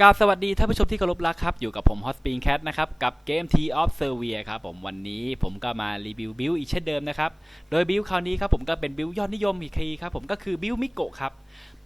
กราบสวัสดีท่านผู้ชมที่เคารพรักครับ อยู่กับผมฮอสปิงแคทนะครับ กับเกม T of s e r v i a ครับผมวันนี้ผมก็มารีวิวบิลอีกเช่นเดิมนะครับ โดยบิลคราวนี้ครับผมก็เป็นบิลยอดนิยมอีกทีครับผมก็คือบิลมิโกะครับ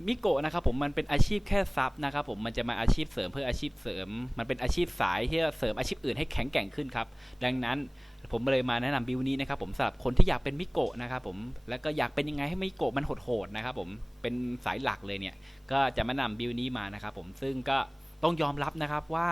มิโกะนะครับผมมันเป็นอาชีพแค่ซับนะครับผมมันจะมาอาชีพเสริมเพื่ออาชีพเสริม มันเป็นอาชีพสายที่เสริมอาชีพอื่นให้แข็งแกร่งขึ้นครับดังนั้นผมเลยมาแนะนำบิลนี้นะครับผมสำหรับคนที่อยากเป็นมิโกะนะครับผมแล้วก็อยากเป็นยังไงให้มิโกะมันโหดๆนะครับผมเป็นสายหลักเลยเนี่ยก็จะมานำบิลนี้มานะครับผมซึ่งก็ ต้องยอมรับนะครับว่า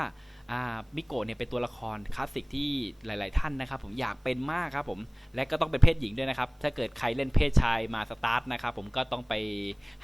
มิโกะเนี่ยเป็นตัวละครคลาสสิกที่หลาย ๆ ท่านนะครับผมอยากเป็นมากครับผมและก็ต้องเป็นเพศหญิงด้วยนะครับ ถ้าเกิดใครเล่นเพศชายมาสตาร์ทนะครับผมก็ต้องไป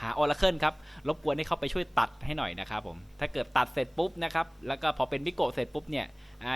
หาออร์เคิลครับรบกวนให้เขาไปช่วยตัดให้หน่อยนะครับผมถ้าเกิดตัดเสร็จปุ๊บนะครับแล้วก็พอเป็นมิโกะเสร็จปุ๊บเนี่ย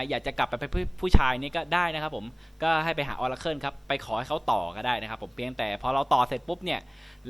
อยากจะกลับไปเป็นผู้ชายนี่ก็ได้นะครับผมก็ให้ไปหาออร์เคิลครับไปขอให้เขาต่อก็ได้นะครับผมเพียงแต่พอเราต่อเสร็จปุ๊บเนี่ย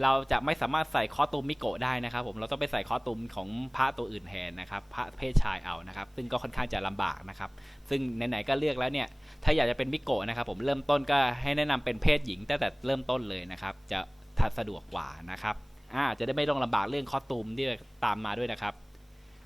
เราจะไม่สามารถใส่คอตูมมิโกะได้นะครับ ผมเราต้องไปใส่คอตูมของพระตัวอื่นแทนนะครับ พระเพศชายเอานะครับ ซึ่งก็ค่อนข้างจะลำบากนะครับ ซึ่งไหนๆก็เลือกแล้วเนี่ย ถ้าอยากจะเป็นมิโกะนะครับ ผมเริ่มต้นก็ให้แนะนำเป็นเพศหญิงตั้งแต่เริ่มต้นเลยนะครับ จะทัดสะดวกกว่านะครับอ่าจะได้ไม่ต้องลำบากเรื่องคอตูมที่ตามมาด้วยนะครับ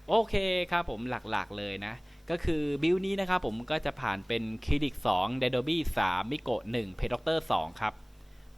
โอเคครับผมหลักๆเลยนะก็คือบิลนี้นะครับผมก็จะผ่านเป็นคิริก2 d ด d o b 3มิโกะ1เพดด็อกเตอร์2ครับ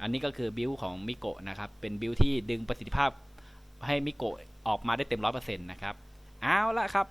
อันนี้ก็คือบิลของมิโกะนะครับ เป็นบิลที่ดึงประสิทธิภาพให้มิโกะออกมาได้เต็มร้อยเปอร์เซ็นต์นะครับ เอาละครับ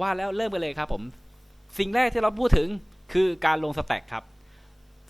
ว่าแล้วเริ่มกันเลยครับผม สิ่งแรกที่เราพูดถึงคือการลงสแต็กครับ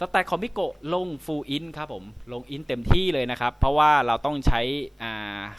สแต็กของมิโกะลงฟูลอินครับผม ลงอินเต็มที่เลยนะครับ เพราะว่าเราต้องใช้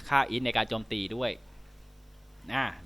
ค่าอินในการโจมตีด้วย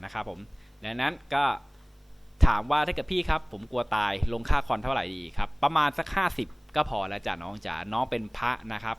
นะครับผม ดังนั้นก็ถามว่าถ้าเกิดพี่ครับ ผมกลัวตายลงค่าคอนเท่าไหร่ดีครับ ประมาณสักห้าสิบ ก็พอแล้วจ้ะน้องจ๋าน้องเป็นพระนะครับ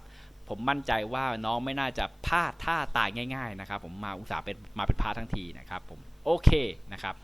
ผมมั่นใจว่าน้องไม่น่าจะพลาดท่าตายง่าย ๆนะครับ ผมมาอุตส่าห์เป็นมาเป็นพระทั้งทีนะครับผมโอเคนะครับ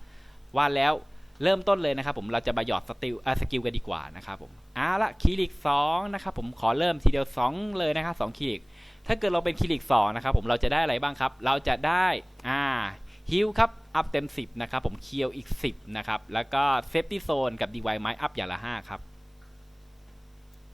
ว่าแล้วเริ่มต้นเลยนะครับ ผมเราจะมาหยอดสติลสกิลกันดีกว่านะครับผมเอาละคีริกสองนะครับผมขอเริ่มทีเดียวสองเลยนะครับสองคีริกถ้าเกิดเราเป็นคีริกสองนะครับผมเราจะได้อะไรบ้างครับ เราจะได้อ่าฮิลครับอัพเต็ม 10 นะครับ ผมเคียวอีก 10 นะครับ แล้วก็เซฟตี้โซนกับดีไวไม้อัพอย่างละ 5 ครับ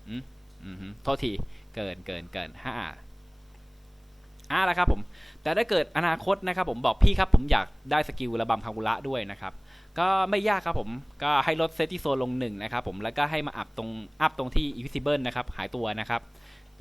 อืมอืมโทษที เกินเกินเกินห้าอ่าแล้วครับผม แต่ถ้าเกิดอนาคตนะครับ ผมบอกพี่ครับ ผมอยากได้สกิลระบำคากุระด้วยนะครับ ก็ไม่ยากครับผม ก็ให้ลดเซตี้โซนลงหนึ่งนะครับ ผมแล้วก็ให้มาอัพตรงอัพตรงที่อีวิซิเบิลนะครับ หายตัวนะครับ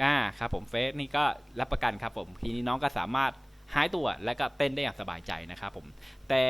อ่าครับผมเฟสนี่ก็รับประกันครับผม ทีนี้น้องก็สามารถหายตัวและก็เต้นได้อย่างสบายใจนะครับผม แต่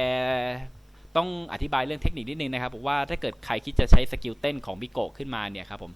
ต้องอธิบายเรื่องเทคนิคนิดนึงนะครับบอกว่าถ้าเกิดใครคิดจะใช้สกิลเต้นของบิโกะขึ้นมาเนี่ยครับผม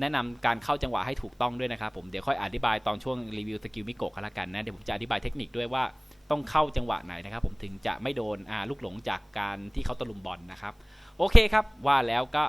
แนะนำการเข้าจังหวะให้ถูกต้องด้วยนะครับผมเดี๋ยวค่อยอธิบายตอนช่วงรีวิวสกิลมิโกะกันละกันนะเดี๋ยวผมจะอธิบายเทคนิคด้วยว่าต้องเข้าจังหวะไหนนะครับ ผมถึงจะไม่โดนลูกหลงจากการที่เขาตะลุมบอลนะครับ โอเคครับว่าแล้วก็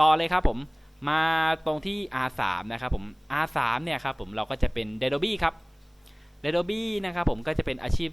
ต่อเลยครับผมมาตรงที่ R3 นะครับผม R3 เนี่ยครับผมเราก็จะเป็นเดโดบี้ครับเดโดบี้นะครับผมก็จะเป็นอาชีพ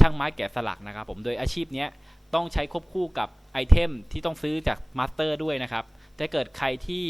ช่างไม้แกะสลักนะครับผมโดยอาชีพนี้ต้องใช้ควบคู่กับไอเทมที่ต้องซื้อจากมาสเตอร์ด้วยนะครับ ถ้าเกิดใครที่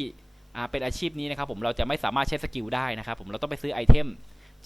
เป็นอาชีพนี้นะครับผมเราจะไม่สามารถใช้สกิลได้นะครับผมเราต้องไปซื้อไอเทม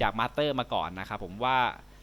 จากมาสเตอร์มาก่อนนะครับผมว่า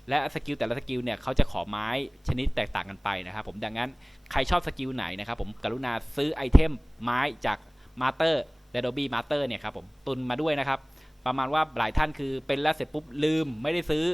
และสกิลแต่ละสกิลเนี่ยเขาจะขอไม้ชนิดแตกต่างกันไปนะครับผมดังนั้นใครชอบสกิลไหนนะครับผมกรุณาซื้อไอเทมไม้จากมาสเตอร์เดโดบี้มาสเตอร์เนี่ยครับผมตุนมาด้วยนะครับ ประมาณว่าหลายท่านคือเป็นแล้วเสร็จปุ๊บลืมไม่ได้ซื้อ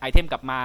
ไอเทมกลับมา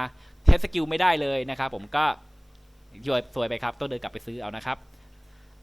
เทสสกิลไม่ได้เลยนะครับผมก็ยวยสวยไปครับต้องเดินกลับไปซื้อเอานะครับ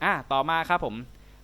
อะต่อมาครับผม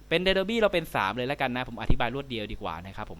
เป็นเดอร์บี้เราเป็น3เลยแล้วกันนะผมอธิบายรวดเดียวดีกว่านะครับผม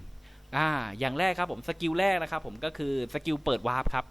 อ่าอย่างแรกครับผมสกิลแรกนะครับผมก็คือสกิลเปิดวาร์ปครับ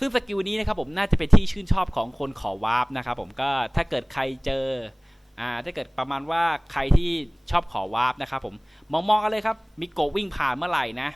ซึ่งสกิลนี้นะครับผมน่าจะเป็นที่ชื่นชอบของคนขอวาร์ปนะครับผมก็ถ้าเกิดใครเจออ่าถ้าเกิดประมาณว่าใครที่ชอบขอวาร์ปนะครับผมมองมองกันเลยครับมิโกวิ่งผ่านเมื่อไหร่นะ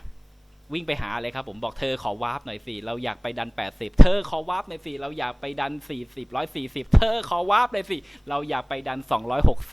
วิ่งไปหาเลยครับผมบอกเธอขอวาร์ปหน่อยสิเราอยากไปดัน 80 เธอขอวาร์ปหน่อยสิเราอยากไปดัน 40 140 เธอขอวาร์ปหน่อยสิเราอยากไปดัน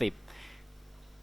260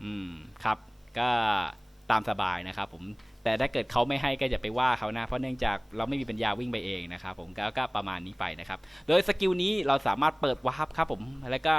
อืมครับ ก็ตามสบายนะครับ ผมแต่ถ้าเกิดเขาไม่ให้ก็อย่าไปว่าเขานะ เพราะเนื่องจากเราไม่มีปัญญาวิ่งไปเองนะครับ ผมก็ประมาณนี้ไปนะครับ โดยสกิลนี้เราสามารถเปิดวาร์ปครับ ผมแล้วก็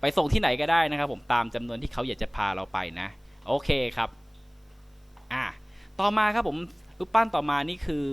ไปส่งที่ไหนก็ได้นะครับ ผมตามจำนวนที่เขาอยากจะพาเราไปนะ โอเคครับ อ่าต่อมาครับผมรูปปั้นต่อมานี่คือ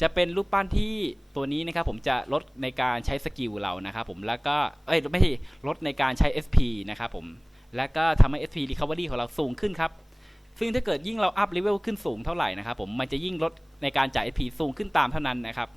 จะเป็นรูปปั้นที่ตัวนี้นะครับ ผมจะลดในการใช้สกิลเรานะครับ ผมแล้วก็เอ้ยไม่ใช่ลดในการใช้ SP นะครับ ผม แล้วก็ทำให้ SP recovery ของเราสูงขึ้นครับ ซึ่งถ้าเกิดยิ่งเราอัพเลเวลขึ้นสูงเท่าไหร่นะครับผมมันจะยิ่งลดในการจ่าย SP สูงขึ้นตามเท่านั้นนะครับ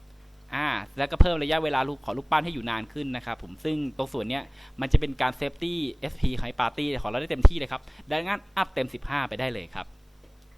อ่าแล้วก็เพิ่มระยะเวลาลูกของลูกปั้นให้อยู่นานขึ้นนะครับผมซึ่งตรงส่วนเนี้ยมันจะเป็นการเซฟตี้ SP ของปาร์ตี้ของเราได้เต็มที่เลยครับดังนั้นอัพเต็ม 15 ไปได้เลยครับ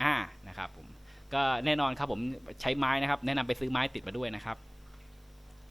อ่านะครับผมก็แน่นอนครับผมใช้ไม้นะครับ แนะนำไปซื้อไม้ติดมาด้วยนะครับ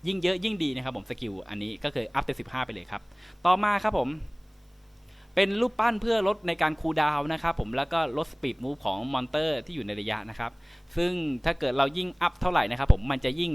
ยิ่งเยอะยิ่งดีนะครับผมสกิลอันนี้ก็คืออัพเต็ม15 ไปเลยครับ ต่อมาครับผม เป็นรูปปั้นเพื่อลดในการคูลดาวนะครับผมแล้วก็ลดสปีดมูฟของมอนเตอร์ที่อยู่ในระยะนะครับ ซึ่งถ้าเกิดเรายิ่งอัพเท่าไหร่นะครับผมมันจะยิ่ง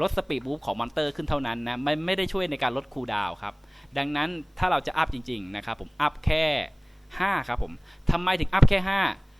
ลดสปีดมูฟของมอนเตอร์ขึ้นเท่านั้นนะมันไม่ได้ช่วยในการลดคูลดาวครับ ดังนั้นถ้าเราจะอัพจริงๆนะครับผมอัพแค่ 5 ครับผมทำไมถึงอัพแค่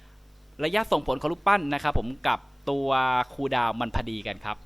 5 ระยะส่งผลของรูปปั้นนะครับผมกับตัวคูลดาวมันพอดีกันครับ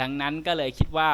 ดังนั้นก็เลยคิดว่า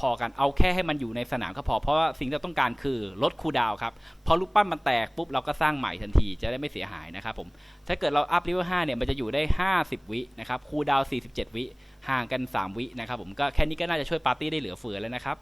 พอๆกันเอาแค่ให้มันอยู่ในสนามก็พอเพราะว่าสิ่งที่เราต้องการคือลดคูดาวครับพอลูกปั้นมันแตกปุ๊บเราก็สร้างใหม่ทันทีจะได้ไม่เสียหายนะครับผมถ้าเกิดเราอัพเลเวล5เนี่ยมันจะอยู่ได้ 50 วินะครับคูดาว47 วิห่างกัน 3 วินะครับผมก็แค่นี้ก็น่าจะช่วยปาร์ตี้ได้เหลือเฟือแล้วนะครับ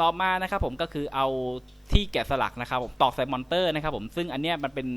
ต่อมานะครับผมก็คือเอาที่แกะสลักนะครับผมตอกใส่มอนเตอร์นะครับผมซึ่งอันเนี้ยมันเป็น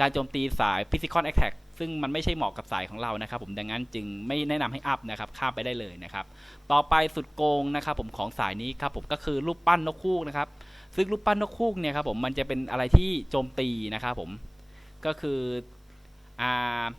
การโจมตีสาย Physical Attack ซึ่งมันไม่ใช่เหมาะกับสายของเรานะครับ ผมดังนั้นจึงไม่แนะนำให้อัพนะครับข้ามไปได้เลยนะครับ ต่อไปสุดโกงนะครับ ผมของสายนี้ครับผมก็คือรูปปั้นนกคูกนะครับ ซึ่งรูปปั้นนกคูกเนี่ยครับผมมันจะเป็นอะไรที่โจมตีนะครับผมก็คือ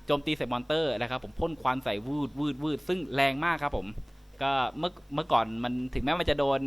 โจมตีใส่มอนเตอร์นะครับ ผมพ่นควันใส่วืดวืดวืดซึ่งแรงมากครับผมก็เมื่อเมื่อก่อนมันถึงแม้มันจะโดน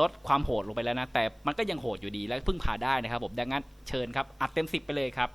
ลดความโหดลงไปแล้วนะ แต่มันก็ยังโหดอยู่ดีและพึ่งพาได้นะครับผมดังนั้นเชิญครับ อัดเต็มสิบไปเลยครับ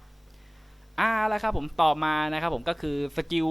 อ่าแล้วครับผมต่อมานะครับผมก็คือสกิล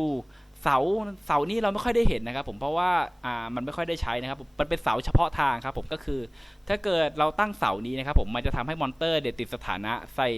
เสาเสานี้เราไม่ค่อยได้เห็นนะครับผมเพราะว่าอ่ามันไม่ค่อยได้ใช้นะครับมันเป็นเสาเฉพาะทางครับผมก็คือ ถ้าเกิดเราตั้งเสานี้นะครับผมมันจะทำให้มอนเตอร์เดดติดสถานะใส่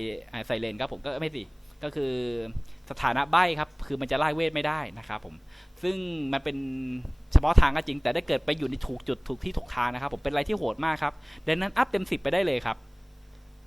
ใส่เลนครับผมก็ไม่สิก็คือสถานะใบครับคือมันจะไล่เวทไม่ได้นะครับผมซึ่งมันเป็นเฉพาะทางก็จริง แต่ได้เกิดไปอยู่ในถูกจุดถูกที่ถูกทางนะครับผมเป็นอะไรที่โหดมากครับดังนั้นอัพเต็ม10ไปได้เลยครับ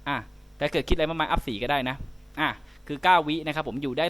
อะแต่เกิดคิดอะไรมากมายอัพ4ก็ได้นะอะ คือ 9 วินะครับผมอยู่ได้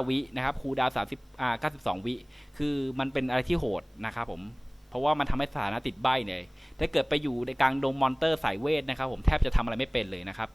39 วินะครับคูดาว30อ่า92 วิ คือมันเป็นอะไรที่โหดนะครับผมเพราะว่ามันทำให้สถานะติดใบเลยถ้าเกิดไปอยู่ในกลางดงมอนเตอร์สายเวทนะครับผมแทบจะทำอะไรไม่เป็นเลยนะครับ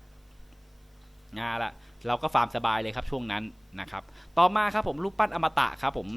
งาละเราก็ฟาร์มสบายเลยครับช่วงนั้นนะครับ ต่อมาครับผมรูปปั้นอมตะครับผม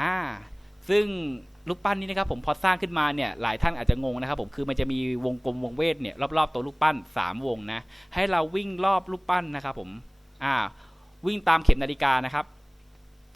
อ่าซึ่งรูปปั้นนี้นะครับผมพอสร้างขึ้นมาเนี่ยหลายท่านอาจจะงงนะครับผมคือมันจะมีวงกลมวงเวทเนี่ยรอบๆตัวรูปปั้น 3 วงนะให้เราวิ่งรอบรูปปั้นนะครับผมอ่า วิ่งตามเข็มนาฬิกานะครับ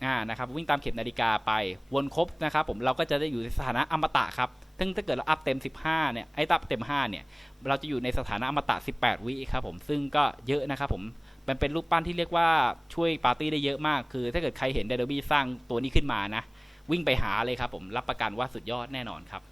อ่านะครับวิ่งตามเข็มนาฬิกาไปวนครบนะครับผมเราก็จะได้อยู่ในสถานะอมตะครับซึ่งถ้าเกิดเราอัพเต็ม 15เนี่ยไอ้ตับเต็ม 5 เนี่ย เราจะอยู่ในสถานะอมตะ 18 วิครับผมซึ่งก็เยอะนะครับผมมันเป็นรูปปั้นที่เรียกว่าช่วยปาร์ตี้ได้เยอะมาก คือ ถ้าเกิดใครเห็นเดดบี้สร้างตัวนี้ขึ้นมานะ วิ่งไปหาเลยครับผมรับประกันว่าสุดยอดแน่นอนครับ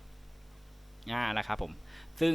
อ่านะครับผมซึ่ง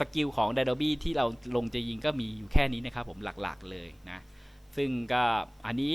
สกิลของเดดบี้ที่เราลงจะยิงก็มีอยู่แค่นี้นะครับผมหลักๆเลยนะ ซึ่งก็อันนี้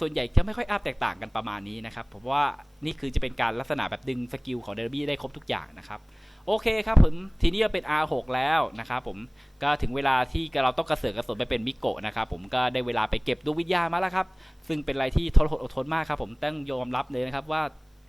ส่วนใหญ่จะไม่ค่อยอัพแตกต่างกันประมาณนี้นะครับเพราะว่านี่คือจะเป็นการลักษณะแบบดึงสกิลของเดอร์บี้ได้ครบทุกอย่างนะครับโอเคครับผมทีนี้เป็น R6 แล้วนะครับผมก็ถึงเวลาที่เราต้องกระเสือกกระสนไปเป็นมิโกะนะครับผมก็ได้เวลาไปเก็บดวงวิญญาณมาแล้วครับ ซึ่งเป็นอะไรที่ทรหดอดทนมากครับผมต้องยอมรับเลยนะครับว่า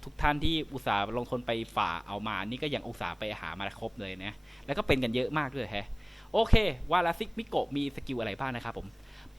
ทุกท่านที่อุตส่าห์ลงทุนไปฝ่าเอามา นี่ก็ยังอุตส่าห์ไปหามาครบเลยนะแล้วก็เป็นกันเยอะมากด้วยแฮะโอเค ว่าลาซิกมิโกะมีสกิลอะไรบ้างนะครับผม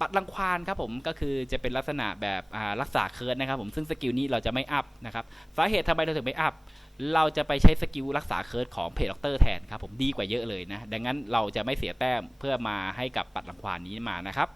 ปัดรังควานครับผมก็คือจะเป็นลักษณะแบบรักษาเคิร์ดนะครับผมซึ่งสกิลนี้เราจะไม่อัพนะครับสาเหตุทำไมเราถึงไม่อัพเราจะไปใช้สกิลรักษาเคิร์ดของเพจด็อกเตอร์แทนครับผมดีกว่าเยอะเลยนะ ดังนั้นเราจะไม่เสียแต้มเพื่อมาให้กับปัดรังควานนี้มานะครับ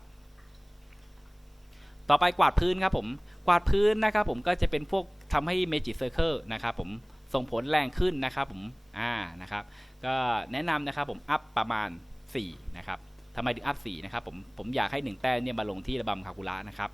ต่อไปกวาดพื้นครับผมกวาดพื้นนะครับผมก็จะเป็นพวกทำให้เมจิเซอร์เคิลนะครับผมส่งผลแรงขึ้นนะครับผมอ่านะครับ ก็แนะนำนะครับผมอัพประมาณ 4 นะครับ ทำไมถึงอัพสีนะครับผมผมอยากให้ 1 แต้มเนี่ยมาลงที่ระบำคากุระนะครับ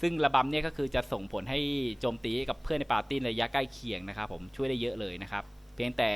ซึ่งระบำเนี่ยก็คือจะส่งผลให้โจมตีกับเพื่อนในปาร์ตี้ระยะใกล้เคียงนะครับ ผมช่วยได้เยอะเลยนะครับ เพียงแต่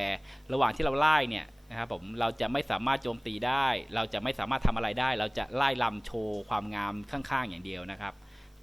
ระหว่างที่เราไล่เนี่ยนะครับผมเราจะไม่สามารถโจมตีได้ เราจะไม่สามารถทำอะไรได้ เราจะไล่ลำโชว์ความงามข้างๆอย่างเดียวนะครับ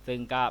ซึ่งก็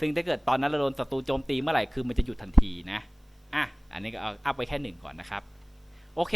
ซึ่งถ้าเกิดตอนนั้นเราโดนศัตรูโจมตีเมื่อไหร่คือมันจะหยุดทันทีนะอะอันนี้ก็เอาอัพไว้แค่หนึ่งก่อนนะครับ โอเค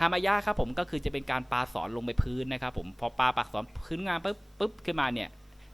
ฮามายะครับผมก็คือจะเป็นการปาสอนลงไปพื้นนะครับผมพอปาปักสอนพื้นงานปุ๊บปุ๊บขึ้นมาเนี่ย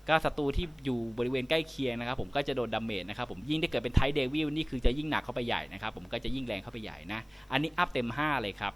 ก็ศัตรูที่อยู่บริเวณใกล้เคียงนะครับผมก็จะโดนดาเมจนะครับผมยิ่งถ้าเกิดเป็นไทเดวิลนี่คือจะยิ่งหนักเข้าไปใหญ่นะครับผมก็จะยิ่งแรงเข้าไปใหญ่นะ อันนี้อัพเต็ม 5 เลยครับ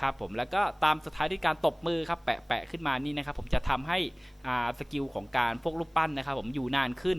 ครับผมแล้วก็ตามสุดท้ายที่การตบมือครับแปะแปะขึ้นมานี่นะครับผมจะทำให้สกิลของการพวกรูปปั้นนะครับผมอยู่นานขึ้น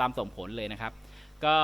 ตามสมผลเลยนะครับ ก็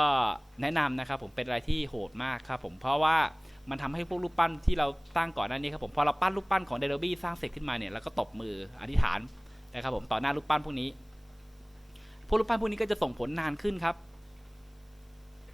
แนะนำนะครับผมเป็นอะไรที่โหดมากครับผมเพราะว่า มันทำให้พวกรูปปั้นที่เราตั้งก่อนหน้านี้ครับผมพอเราปั้นรูปปั้นของเดลบี้สร้างเสร็จขึ้นมาเนี่ยแล้วก็ตบมืออธิษฐานนะครับผมต่อหน้ารูปปั้นพวกนี้ พวกรูปปั้นพวกนี้ก็จะส่งผลนานขึ้นครับ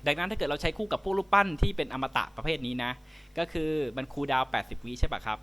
ดังนั้นถ้าเกิดเราใช้คู่กับพวกรูปปั้นที่เป็นอมตะประเภทนี้นะ ก็คือมันคูดาว 80 วิใช่ปะครับ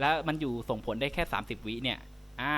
แล้วมันอยู่ส่งผลได้แค่ 30 วิเนี่ย อ่า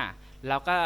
เราก็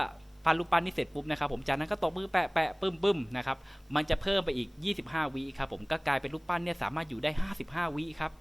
ปั้นรูปปั้นนี่เสร็จปุ๊บนะครับผมจากนั้นก็ตบมือแปะแปะปึ้มปึ้มนะครับ มันจะเพิ่มไปอีก 25 วิครับผมก็กลายเป็นรูปปั้นเนี่ยสามารถอยู่ได้ 55 วิครับ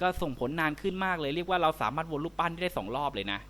ก็ส่งผลนานขึ้นมากเลย เรียกว่าเราสามารถวนรูปปั้นได้สองรอบเลยนะ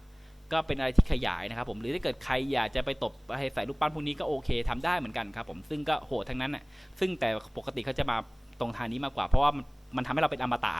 ก็เป็นอะไรที่ขยายนะครับผมหรือถ้าเกิดใครอยากจะไปตบให้ใส่รูปปั้นพวกนี้ก็โอเคทำได้เหมือนกันครับผมซึ่งก็โหดทั้งนั้นน่ะซึ่งแต่ปกติเขาจะมาตรงทางนี้มากกว่า เพราะว่ามันมันทำให้เราเป็นอมตะ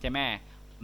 ใช่ไหม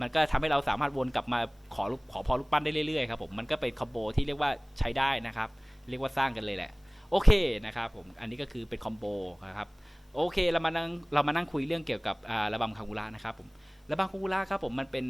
มันก็ทำให้เราสามารถวนกลับมาขอขอพอรูปปั้นได้เรื่อยๆครับผมมันก็เป็นคอมโบที่เรียกว่าใช้ได้นะครับ เรียกว่าสร้างกันเลยแหละ โอเคนะครับผมอันนี้ก็คือเป็นคอมโบนะครับโอเคเรามานั่งเรามานั่งคุยเรื่องเกี่ยวกับอ่าระบำคางูระนะครับผม ระบำคางูระครับผมมันเป็น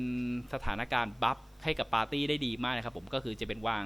สถานการณ์บัฟให้กับปาร์ตี้ได้ดีมากนะครับผมก็คือจะเป็นวาง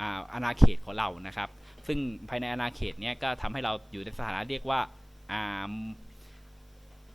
อาอาณาเขตของเรานะครับ ซึ่งภายในอาณาเขตเนี้ยก็ทำให้เราอยู่ในสถานะเรียกว่าอ่า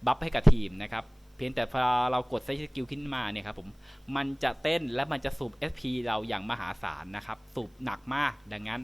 บัฟให้กับทีมนะครับเพียงแต่พอเรากดใช้สกิลขึ้นมาเนี่ยครับผมมันจะเต้นและมันจะสูบ SP เราอย่างมหาศาลนะครับ สูบหนักมากดังนั้น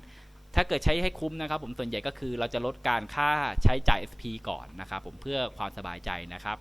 ถ้าเกิดใช้ให้คุ้มนะครับ ผมส่วนใหญ่ก็คือเราจะลดการค่าใช้จ่าย SP ก่อนนะครับ ผมเพื่อความสบายใจนะครับ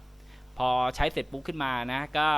พอใช้เสร็จปุ๊บขึ้นมานะก็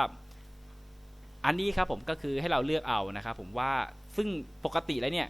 อันนี้ครับผมก็คือให้เราเลือกเอานะครับผมว่าซึ่งปกติแล้วเนี่ย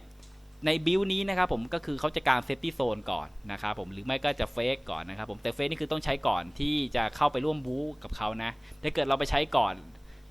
ในบิลนี้นะครับผมก็คือเขาจะการเซฟตี้โซนก่อนนะครับผมหรือไม่ก็จะเฟกก่อนนะครับผมแต่เฟกนี่คือต้องใช้ก่อนที่จะเข้าไปร่วมบู๊กับเขานะถ้าเกิดเราไปใช้ก่อน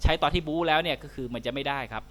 ใช้ตอนที่บู๊แล้วเนี่ยก็คือมันจะไม่ได้ครับ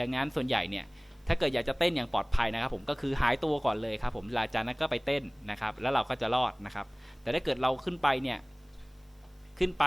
ดังนั้นส่วนใหญ่เนี่ยถ้าเกิดอยากจะเต้นอย่างปลอดภัยนะครับ ผมก็คือหายตัวก่อนเลยครับผมหลังจากนั้นก็ไปเต้นนะครับ แล้วเราก็จะรอดนะครับ แต่ถ้าเกิดเราขึ้นไปเนี่ย ขึ้นไป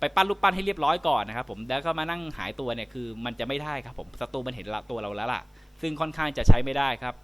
ไปปั้นรูปปั้นให้เรียบร้อยก่อนนะครับผมแล้วก็มานั่งหายตัวเนี่ยคือมันจะไม่ได้ครับผมศัตรูมันเห็นละตัวเราแล้วล่ะ ซึ่งค่อนข้างจะใช้ไม่ได้ครับ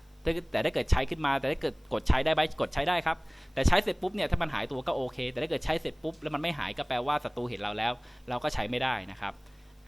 แต่ถ้าเกิดใช้ขึ้นมาแต่ถ้าเกิดกดใช้ได้ไหมกดใช้ได้ครับ แต่ใช้เสร็จปุ๊บเนี่ยถ้ามันหายตัวก็โอเค แต่ถ้าเกิดใช้เสร็จปุ๊บแล้วมันไม่หายก็แปลว่าศัตรูเห็นเราแล้ว เราก็ใช้ไม่ได้นะครับ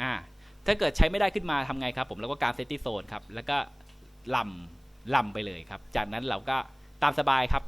อ่าถ้าเกิดใช้ไม่ได้ขึ้นมาทำไงครับ ผมแล้วก็การเซตตี้โซนครับแล้วก็ลำลำไปเลยครับ จากนั้นเราก็ตามสบายครับ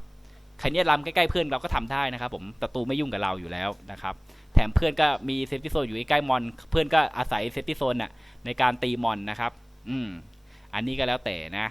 ใครเนี่ยลำใกล้ๆเพื่อนเราก็ทำได้นะครับ ผมศัตรูไม่ยุ่งกับเราอยู่แล้วนะครับ แถมเพื่อนก็มีเซฟตี้โซนอยู่ใกล้มอน เพื่อนก็อาศัยเซฟตี้โซนน่ะในการตีมอนนะครับ อืม อันนี้ก็แล้วแต่นะ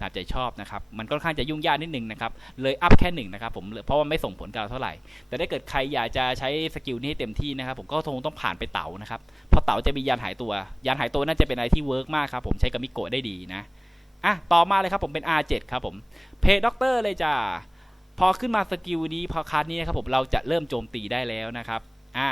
ตามใจชอบนะครับ มันค่อนข้างจะยุ่งยากนิดนึงนะครับ เลยอัพแค่หนึ่งนะครับผมเพราะว่าไม่ส่งผลกับเราเท่าไหร่ แต่ถ้าเกิดใครอยากจะใช้สกิลนี้ให้เต็มที่นะครับ ผมก็คงต้องผ่านไปเต๋านะครับ เพราะเต๋าจะมียานหายตัว ยานหายตัวน่าจะเป็นอะไรที่เวิร์กมากครับผมใช้กับมิโกะได้ดีนะ อะ ต่อมาเลยครับผมเป็น R7 ครับผม เพย์ด็อกเตอร์เลยจ้า พอขึ้นมาสกิลนี้พอคัสนี้นะครับผมเราจะเริ่มโจมตีได้แล้วนะครับอ่า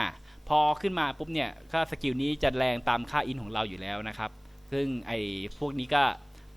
พอขึ้นมาปุ๊บเนี่ยค่าสกิลนี้จะแรงตามค่าอินของเราอยู่แล้วนะครับ ซึ่งไอ้พวกนี้ก็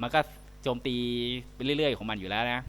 มันก็โจมตีไปเรื่อย ๆ ของมันอยู่แล้วนะ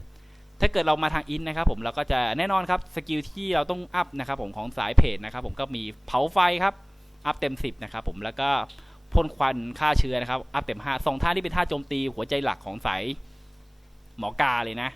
ถ้าเกิดเรามาทางอินนะครับผมเราก็จะแน่นอนครับสกิลที่เราต้องอัพนะครับผมของสายเพจนะครับผมก็มีเผาไฟครับอัพเต็ม 10นะครับผมแล้วก็พ่นควันฆ่าเชื้อนะครับอัพเต็ม5สองท่าที่เป็นท่าโจมตีหัวใจหลักของสายหมอกาเลยนะ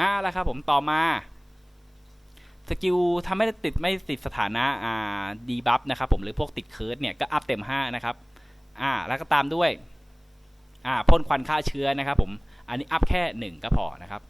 อ่าแล้วครับผมต่อมาสกิลทำให้ติดไม่ติดสถานะอ่าดีบัฟนะครับผมหรือพวกติดเคิร์ดเนี่ยก็อัพเต็ม 5 นะครับอ่าแล้วก็ตามด้วยอ่าพ่นควันฆ่าเชื้อนะครับผมอันนี้อัพแค่หนึ่งก็พอนะครับ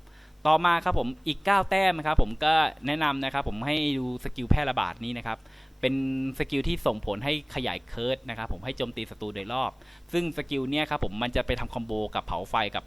ต่อมาครับผมอีก 9 แต้มนะครับผมก็แนะนำนะครับผมให้ดูสกิลแพร่ระบาดนี้นะครับเป็นสกิลที่ส่งผลให้ขยายเคิร์ดนะครับผมให้โจมตีศัตรูโดยรอบ ซึ่งสกิลเนี้ยครับผมมันจะไปทำคอมโบกับเผาไฟกับ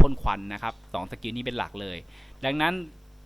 พ่นควันนะครับสองสกิลนี้เป็นหลักเลย ดังนั้น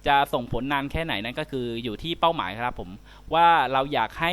จะส่งผลนานแค่ไหนนั้นก็คืออยู่ที่เป้าหมายครับผมว่าเราอยากให้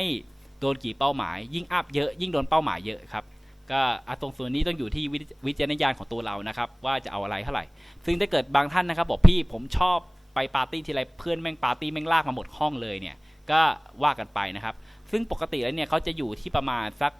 โดนกี่เป้าหมาย ยิ่งอัพเยอะยิ่งโดนเป้าหมายเยอะครับก็อะตรงส่วนนี้ต้องอยู่ที่วิจารณญาณของตัวเรานะครับ ว่าจะเอาอะไรเท่าไหร่ ซึ่งถ้าเกิดบางท่านนะครับ บอกพี่ผมชอบไปปาร์ตี้ทีไรเพื่อนแม่งปาร์ตี้แม่งลากมาหมดห้องเลยเนี่ยก็ว่ากันไปนะครับ ซึ่งปกติแล้วเนี่ยเขาจะอยู่ที่ประมาณสัก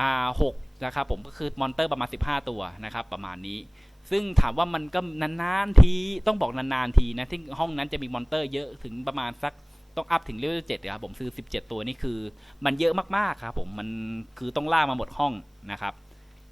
อ่าหกนะครับผมก็คือมอนเตอร์ประมาณ 15 ตัวนะครับประมาณนี้ ซึ่งถามว่ามันก็นานๆทีต้องบอกนานๆทีนะที่ห้องนั้นจะมีมอนเตอร์เยอะถึงประมาณสักต้องอัพถึงเลเวลเจ็ดครับผมซื้อ17ตัวนี่คือ มันเยอะมากๆครับผมมันคือต้องล่ามาหมดห้องนะครับ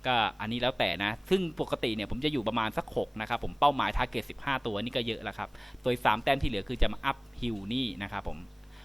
ก็อันนี้แล้วแต่นะ ซึ่งปกติเนี่ยผมจะอยู่ประมาณสัก6นะครับผมเป้าหมายทาร์เก็ต15 ตัวนี่ก็เยอะแล้วครับโดย3แต้มที่เหลือคือจะมาอัพฮิลนี่นะครับผม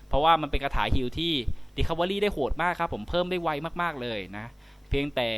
เพราะว่ามันเป็นกระถาฮิลที่ Recovery ได้โหดมากครับผมเพิ่มได้ไวมากๆเลยนะ เพียงแต่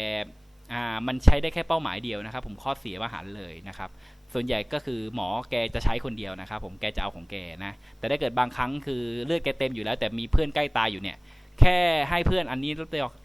อ่ามันใช้ได้แค่เป้าหมายเดียวนะครับ ผมข้อเสียมหันเลยนะครับ ส่วนใหญ่ก็คือหมอแกจะใช้คนเดียวนะครับ ผมแกจะเอาของแกนะ แต่ถ้าเกิดบางครั้งคือเลือดแกเต็มอยู่แล้ว แต่มีเพื่อนใกล้ตายอยู่เนี่ย แค่ให้เพื่อนอันนี้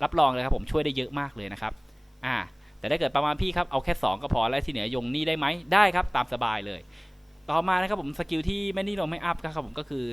รับรองเลยครับ ผมช่วยได้เยอะมากเลยนะครับ อ่า แต่ถ้าเกิดประมาณพี่ครับเอาแค่2ก็พอแล้วที่เหนือยงนี่ได้ไหมได้ครับ ตามสบายเลย ต่อมานะครับผมสกิลที่ไม่นิยมไม่อัพครับผมก็คือ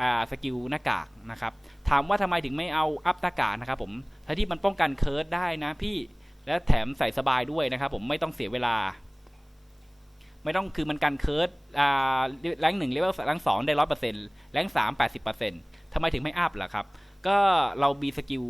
อ่าสกิลหน้ากากนะครับ ถามว่าทำไมถึงไม่เอาอัพหน้ากากนะครับ ผมถ้าที่มันป้องกันเคิร์ดได้นะพี่ และแถมใส่สบายด้วยนะครับ ผมไม่ต้องเสียเวลา ไม่ต้องคือมันกันเคิร์ดอ่าแรงหนึ่งเลเวลแรงสองได้ร้อยเปอร์เซ็นต์แรงสามแปดสิบเปอร์เซ็นต์ทำไมถึงไม่อัพล่ะครับ ก็เรามีสกิล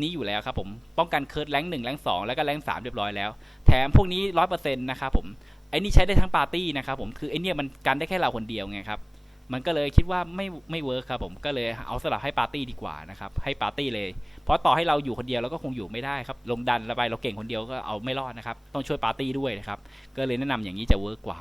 นี้อยู่แล้วครับผม ป้องกันเคิร์ดแรงหนึ่งแรงสองแล้วก็แรงสามเรียบร้อยแล้ว แถมพวกนี้ร้อยเปอร์เซ็นต์นะครับผมไอ้นี่ใช้ได้ทั้งปาร์ตี้นะครับผมคือไอ้เนี่ยมันกันได้แค่เราคนเดียวไงครับ มันก็เลยคิดว่าไม่ไม่เวิร์คครับผมก็เลยเอาสลับให้ปาร์ตี้ดีกว่านะครับให้ปาร์ตี้เลย เพราะต่อให้เราอยู่คนเดียวเราก็คงอยู่ไม่ได้ครับลงดันระบายเราเก่งคนเดียวก็เอาไม่รอดนะครับต้องช่วยปาร์ตี้ด้วยนะครับก็เลยแนะนำอย่างนี้จะเวิร์กกว่า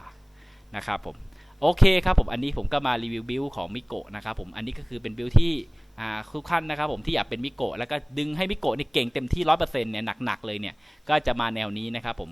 นะครับผมโอเคครับผมอันนี้ผมก็มารีวิวบิลของมิโกะนะครับผมอันนี้ก็คือเป็นบิลที่อ่าทุกขั้นนะครับผมที่อยากเป็นมิโกะแล้วก็ดึงให้มิโกะนี่เก่งเต็มที่ร้อยเปอร์เซ็นต์เนี่ยหนักๆเลยเนี่ยก็จะมาแนวนี้นะครับผม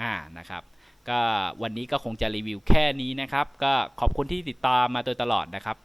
อ่านะครับ ก็วันนี้ก็คงจะรีวิวแค่นี้นะครับ ก็ขอบคุณที่ติดตามมาโดยตลอดนะครับ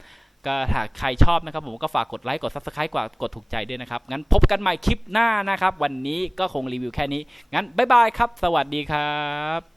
ก็หากใครชอบนะครับ ผมก็ฝากกดไลค์กด s u b สไครต์กว่ากดถูกใจด้วยนะครับ งั้นพบกันใหม่คลิปหน้านะครับ วันนี้ก็คงรีวิวแค่นี้ งั้นบ๊ายบายครับ สวัสดีครับ